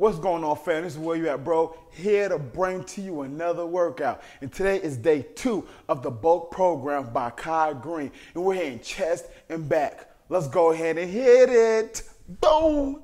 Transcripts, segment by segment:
What's going on, fam? This is where you at, bro. Here to bring to you another workout. And today is day two of the bulk program by Kai Greene. And we're hitting chest and back. Let's go ahead and hit it. Boom.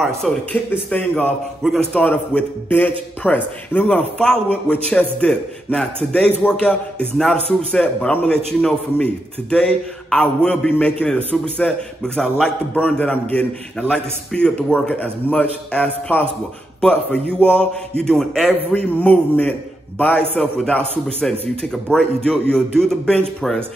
All right, so to kick this thing off, we're gonna start off with bench press, and then we're gonna follow it with chest dip. Now, today's workout is not a superset, but I'm gonna let you know for me. Today, I will be making it a superset because I like the burn that I'm getting, and I like to speed up the workout as much as possible. But for you all, you're doing every movement by itself without supersetting. So you take a break, you do you'll do the bench press,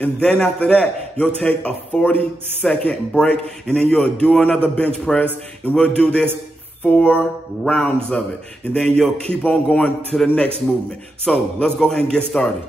and then after that, you'll take a 40 second break, and then you'll do another bench press, and we'll do this four rounds of it. And then you'll keep on going to the next movement. So let's go ahead and get started.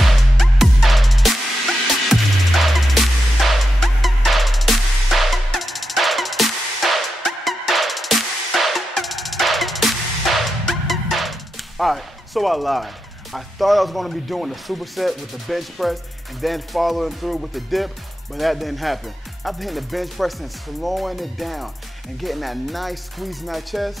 All right, so I lied. I thought I was gonna be doing a superset with the bench press and then following through with the dip, but that didn't happen. After hitting the bench press and slowing it down and getting that nice squeeze in that chest,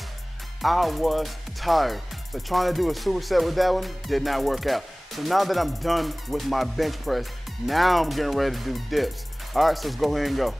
I was tired. So trying to do a superset with that one did not work out. So now that I'm done with my bench press, now I'm getting ready to do dips. All right, so let's go ahead and go.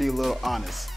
Be a little honest.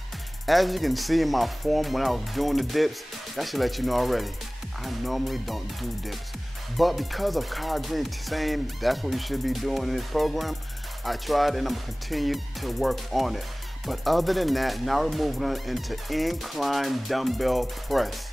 As you can see in my form when I was doing the dips, that should let you know already. I normally don't do dips. But because of Kai Greene saying that's what you should be doing in this program, I tried and I'm gonna continue to work on it. But other than that, now we're moving on into incline dumbbell press.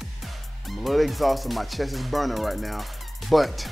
I'm a little exhausted, my chest is burning right now, but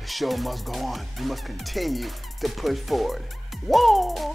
the show must go on. We must continue to push forward. Whoa!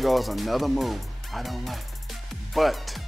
Goes another move I don't like. But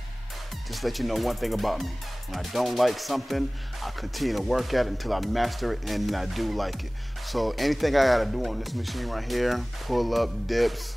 just let you know one thing about me. When I don't like something, I continue to work at it until I master it and I do like it. So anything I gotta do on this machine right here, pull up, dips,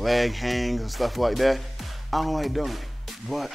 leg hangs and stuff like that, I don't like doing it. But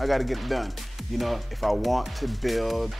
I gotta get it done. You know, if I want to build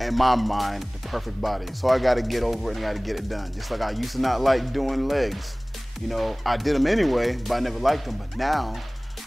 in my mind, the perfect body. So I gotta get over it and I gotta get it done. Just like I used to not like doing legs. You know, I did them anyway, but I never liked them. But now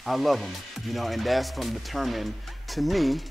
I love them, you know, and that's gonna determine to me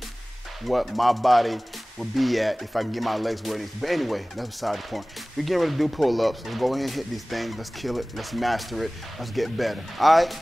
what my body would be at if I can get my legs where it needs. But anyway, that's beside the point. We get ready to do pull-ups. Let's go ahead and hit these things. Let's kill it. Let's master it. Let's get better. All right.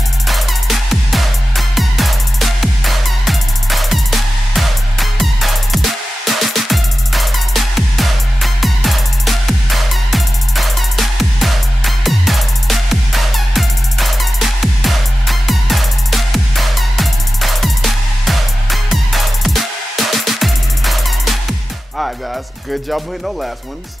Good job hitting those last ones.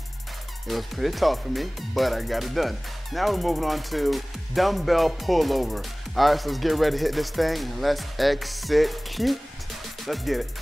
It was pretty tough for me, but I got it done. Now we're moving on to dumbbell pullover. All right, so let's get ready to hit this thing and let's execute. Let's get it.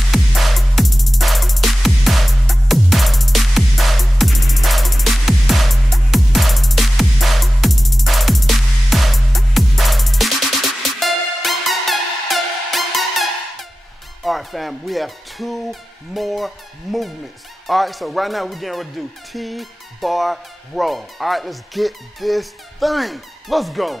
More movements. All right, so right now we're getting ready to do T-bar row. All right, let's get this thing. Let's go.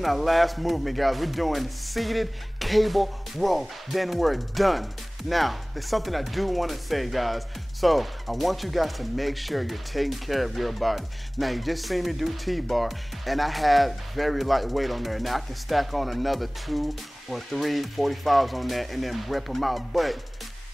Woo! Our last movement, guys. We're doing seated cable row. Then we're done. Now, there's something I do want to say, guys. So I want you guys to make sure you're taking care of your body. Now, you just seen me do T-bar, and I had very light weight on there. Now, I can stack on another two or three 45s on that and then rip them out. But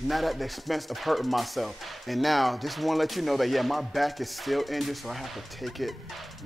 not at the expense of hurting myself. And now, just want to let you know that, yeah, my back is still injured, so I have to take it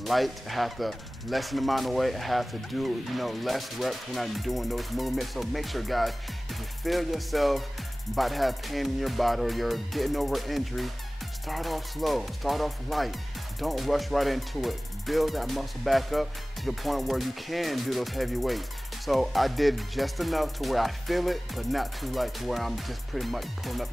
light. I have to lessen the amount of weight. I have to do, you know, less reps when I'm doing those movements. So make sure, guys, if you feel yourself about to have pain in your body or you're getting over injury, start off slow, start off light. Don't rush right into it. Build that muscle back up to the point where you can do those heavy weights. So I did just enough to where I feel it, but not too light to where I'm just pretty much pulling up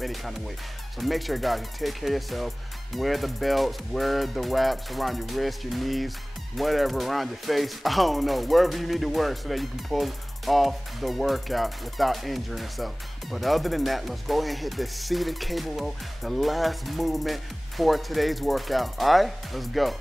any kind of weight. So make sure guys, you take care of yourself, wear the belts, wear the wraps around your wrist, your knees, whatever, around your face, I don't know, wherever you need to work so that you can pull off the workout without injuring yourself. But other than that, let's go ahead and hit this seated cable row, the last movement for today's workout. All right, let's go.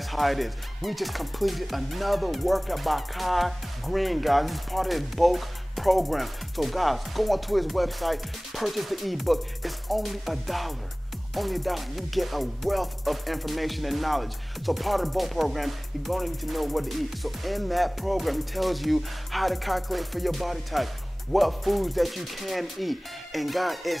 That's how it is. We just completed another workout by Kai Greene, guys. Is part of his bulk program. So guys, go onto his website, purchase the ebook. It's only a dollar. Only a dollar. You get a wealth of information and knowledge. So part of the bulk program, you're gonna need to know what to eat. So in that program, it tells you how to calculate for your body type, what foods that you can eat. And God, it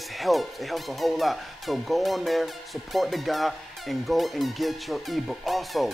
helps. It helps a whole lot. So go on there, support the guy, and go and get your ebook. Also,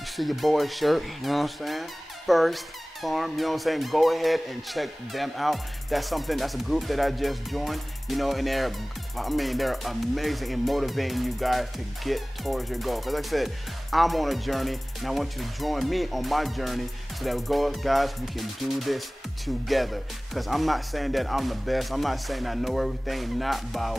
you see your boy's shirt, you know what I'm saying? 1st Phorm, you know what I'm saying? Go ahead and check them out. That's something, that's a group that I just joined, you know, and they're, I mean, they're amazing in motivating you guys to get towards your goal. Because like I said, I'm on a journey and I want you to join me on my journey so that we go, guys, we can do this together. Because I'm not saying that I'm the best. I'm not saying I know everything, not by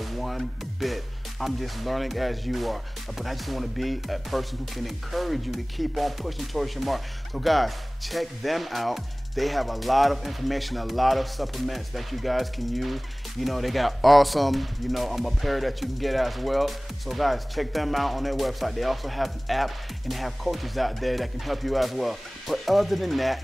one bit. I'm just learning as you are. But I just want to be a person who can encourage you to keep on pushing towards your mark. So guys, check them out. They have a lot of information, a lot of supplements that you guys can use. You know, they got awesome, you know, um, apparel that you can get as well. So guys, check them out on their website. They also have an app and they have coaches out there that can help you as well. But other than that,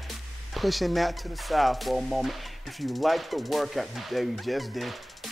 pushing that to the side for a moment. If you like the workout that we just did,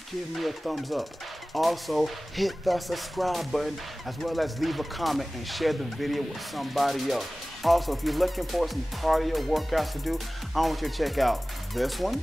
give me a thumbs up. Also, hit the subscribe button as well as leave a comment and share the video with somebody else. Also, if you're looking for some cardio workouts to do, I want you to check out this one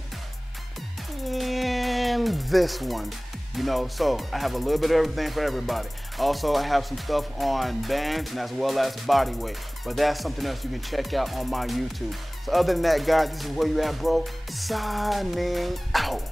and this one. You know, so I have a little bit of everything for everybody. Also, I have some stuff on bands and as well as body weight, but that's something else you can check out on my YouTube. So other than that, guys, this is where you at, bro. Signing out.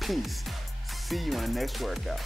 Peace. See you in the next workout.